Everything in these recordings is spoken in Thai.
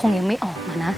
คงยังไม่ออกมานะ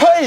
เฮ้ย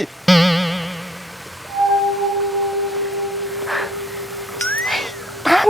ตั้ง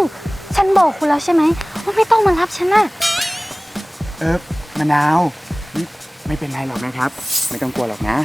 ฉันบอกคุณแล้วใช่ไหมว่าไม่ต้องมารับฉันน่ะ เออมะนาวนี่ไม่เป็นไรหรอกนะครับ ไม่ต้องกลัวหรอกนะ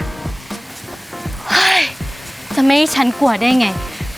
จะไม่ให้ฉันกลัวได้ไง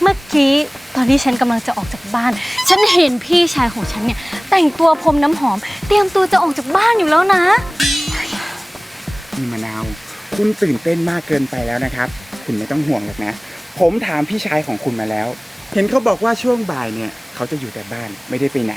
เมื่อกี้ ตอนที่ฉันกำลังจะออกจากบ้าน ฉันเห็นพี่ชายของฉันเนี่ย แต่งตัวพรมน้ำหอม เตรียมตัวจะออกจากบ้านอยู่แล้วนะ นี่มะนาว คุณตื่นเต้นมากเกินไปแล้วนะครับ คุณไม่ต้องห่วงหรอกนะ ผมถามพี่ชายของคุณมาแล้ว เห็นเขาบอกว่าช่วงบ่ายเนี่ยเขาจะอยู่แต่บ้านไม่ได้ไปไหน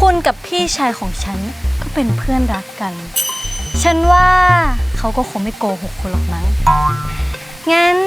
คุณกับพี่ชายของฉันก็เป็นเพื่อนรักกัน ฉันว่าเขาก็คงไม่โกหกคุณหรอกมั้ง งั้น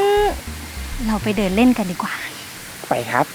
เราไปเดินเล่นกันดีกว่า ไปครับ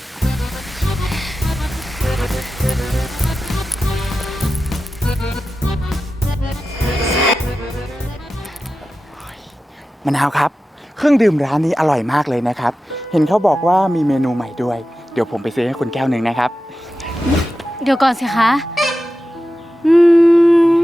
มะนาวครับ เครื่องดื่มร้านนี้อร่อยมากเลยนะครับ เห็นเขาบอกว่ามีเมนูใหม่ด้วย เดี๋ยวผมไปซื้อให้คุณแก้วหนึ่งนะครับ เดี๋ยวก่อนสิคะ อืม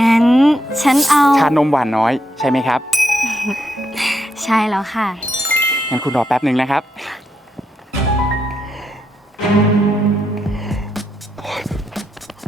งั้นฉันเอา ชานมหวานน้อยใช่ไหมครับ ใช่แล้วค่ะ งั้นคุณรอแป๊บหนึ่งนะครับ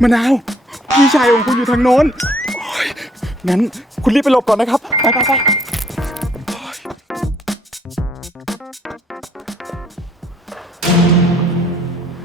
มะนาว พี่ชายของคุณอยู่ทางโน้น งั้นคุณรีบไปหลบก่อนนะครับ ไปไปไป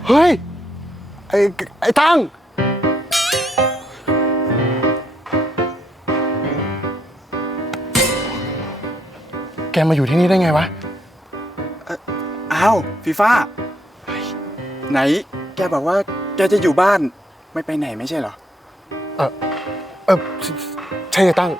เฮ้ย ไอ้ไอ้ตั้ง แกมาอยู่ที่นี่ได้ไงวะ อ้าวฟีฟ่าเฮ้ยไหนแกบอกว่าแกจะอยู่บ้านไม่ไปไหนไม่ใช่เหรอ เออใช่ใช่จะตั้ง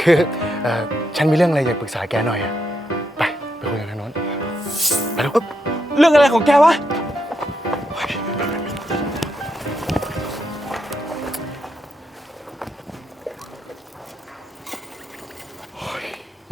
คือเออฉันมีเรื่องอะไรอยากปรึกษาแกหน่อยอะไปไปคุยกันทางโน้นไปดูเรื่องอะไรของแกวะ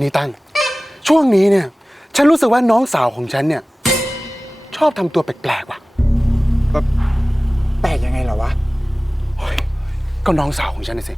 นี่ตั้งช่วงนี้เนี่ย ฉันรู้สึกว่าน้องสาวของฉันเนี่ยช อบทำตัวแปลกๆว่ะ แปลกยังไงเหรอวะ ก็น้องสาวของฉันน่ะสิ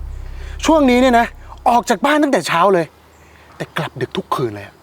ช่วงนี้เนี่ยนะ ออกจากบ้านตั้งแต่เช้าเลย แต่กลับดึกทุกคืนเลยอะ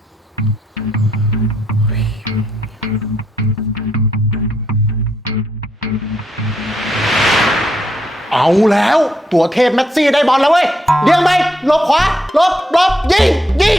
เอาแล้ว ตัวเทพแม็กซี่ได้บอลแล้วเว้ยเดียงไปหลบขวาหลบหลบยิงยิง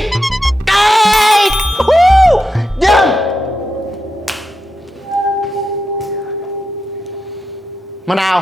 ไกลฮู้เยี่ยม มะนาว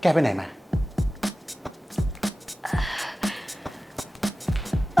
แกไปไหนมา เอ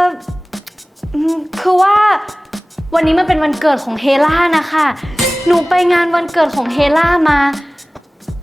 ออืมคือว่าวันนี้มันเป็นวันเกิดของเฮล่านะคะ หนูไปงานวันเกิดของเฮล่ามา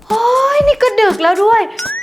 โอ้ยนี่ก็ดึกแล้วด้วย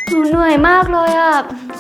หนูเหนื่อยมากเลยอะ่ะ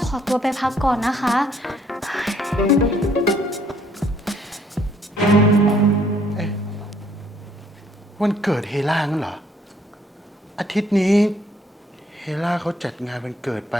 ขอตัวไปพักก่อนนะคะ วันเกิดเฮล่างั้นเหรอ อาทิตย์นี้ เฮล่าเขาจัดงานวันเกิดไป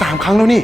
สามครั้งแล้วนี่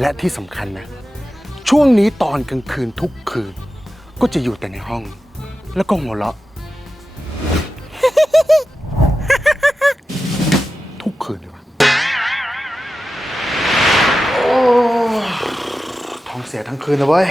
และที่สำคัญนะ ช่วงนี้ตอนกลางคืนทุกคืน ก็จะอยู่แต่ในห้อง แล้วก็หัวเราะ ท้องเสียทั้งคืนเลยเว้ย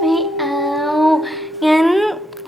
ไม่เอา งั้น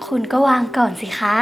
คุณก็วางก่อนสิคะ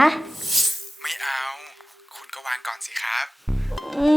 ไม่เอา คุณก็วางก่อนสิครับ อื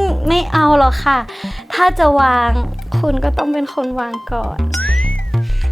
ม ไม่เอาหรอกค่ะ ถ้าจะวางคุณก็ต้องเป็นคนวางก่อน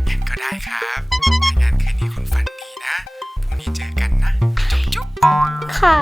งั้นก็ได้ครับถ้างั้นคืนนี้คุณฝันดีนะ พรุ่งนี้เจอกันนะ จุ๊บจุ๊บ ค่ะ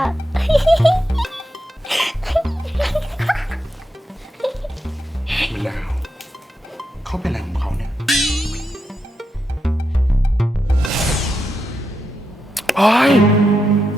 โอ้ย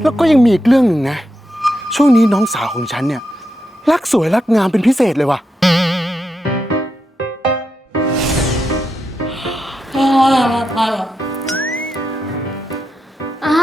แล้วก็ยังมีอีกเรื่องหนึ่งนะ ช่วงนี้น้องสาวของฉันเนี่ย รักสวยรักงามเป็นพิเศษเลยว่ะ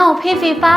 นพี่ฟีฟ้า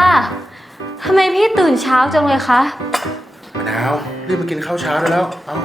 ทำไมพี่ตื่นเช้าจังเลยคะ มะนาว รีบมากินข้าวเช้าได้แล้ว เอา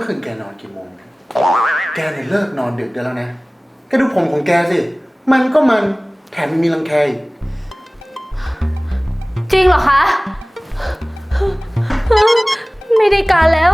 เมื่อคืนแกนอนกี่โมงแกเนี่ยเลิกนอนดึกได้แล้วนะ แกดูผมของแกสิ มันก็มันแถมยังมีรังแคอีกจริงเหรอคะ ไม่ได้การแล้ว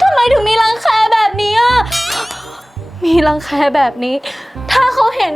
ทำไมถึงมีรังแคแบบนี้อะ มีรังแคแบบนี้ ถ้าเขาเห็น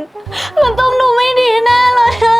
มันต้องดูไม่ดีแน่เลยอะ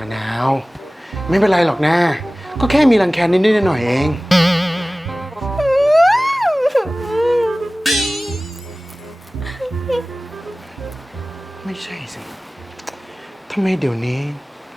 มะนาว ไม่เป็นไรหรอกนะก็แค่มีรังแคนิดๆหน่อยๆเอง ไม่ใช่สิทำไมเดี๋ยวนี้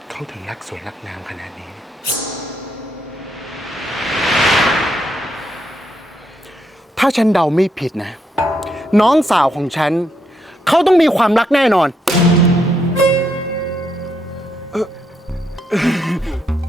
เขาถึงรักสวยรักงามขนาดนี้ ถ้าฉันเดาไม่ผิดนะ น้องสาวของฉัน เขาต้องมีความรักแน่นอน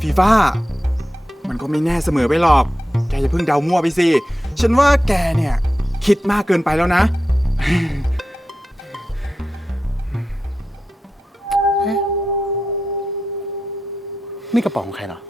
ฟีฟ่ามันก็ไม่แน่เสมอไปหรอก แกอย่าเพิ่งเดามั่วไปสิ ฉันว่าแกเนี่ย คิดมากเกินไปแล้วนะ นี่กระเป๋าของใครเหรอ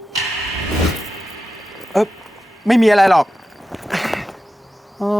เออไม่มีอะไรหรอก อ๋อ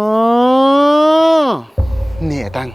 นี่ไอ้ตั้ง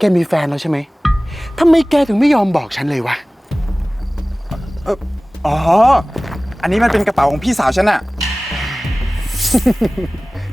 แกมีแฟนแล้วใช่ไหมทำไมแกถึงไม่ยอมบอกฉันเลยวะเอออ๋อ อันนี้มันเป็นกระเป๋าของพี่สาวฉันอะ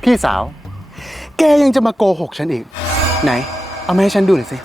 พี่สาว แกยังจะมาโกหกฉันอีก ไหน เอามาให้ฉันดูหน่อยสิ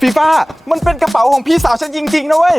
ฟีฟ่ามันเป็นกระเป๋าของพี่สาวฉันจริงๆนะเว้ย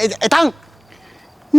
ไอ้ไอ้ตั้ง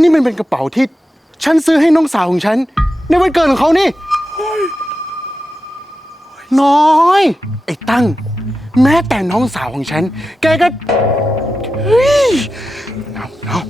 นี่มันเป็นกระเป๋าที่ฉันซื้อให้น้องสาวของฉัน ในวันเกิดของเขานี่ น้อย ไอ้ตั้ง แม้แต่น้องสาวของฉัน แกก็เฮ้ยมะนาวมะนาว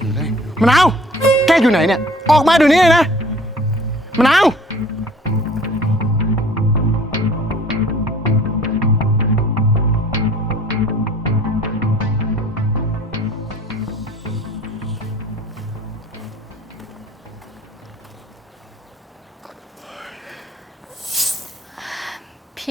อยู่เลยมะนาวแกอยู่ไหนเนี่ย ออกมาเดี๋ยวนี้เลยนะมะนาว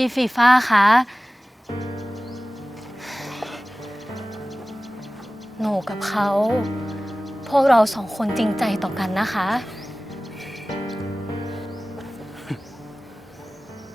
พี่ฟีฟ้าคะ หนูกับเขา พวกเราสองคนจริงใจต่อกันนะคะ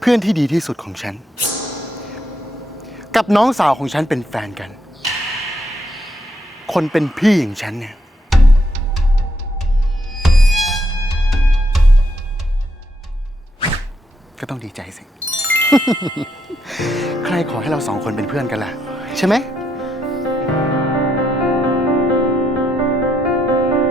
เพื่อนที่ดีที่สุดของฉัน กับน้องสาวของฉันเป็นแฟนกัน คนเป็นพี่อย่างฉันเนี่ย ก็ต้องดีใจสิ ใครขอให้เราสองคนเป็นเพื่อนกันล่ะ ใช่ไหม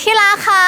ที่รักคะ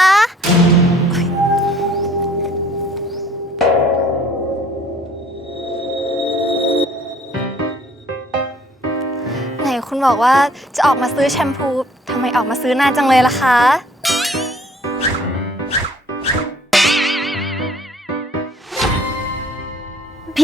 ไหนคุณบอกว่าจะออกมาซื้อแชมพูทำไมออกมาซื้อนานจังเลยล่ะคะ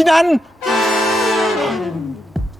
พี่นัน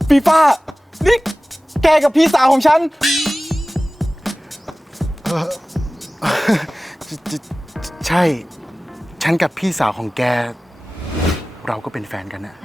ฟีฟ่านี่แกกับพี่สาวของฉัน ใช่ ฉันกับพี่สาวของแก เราก็เป็นแฟนกันนะ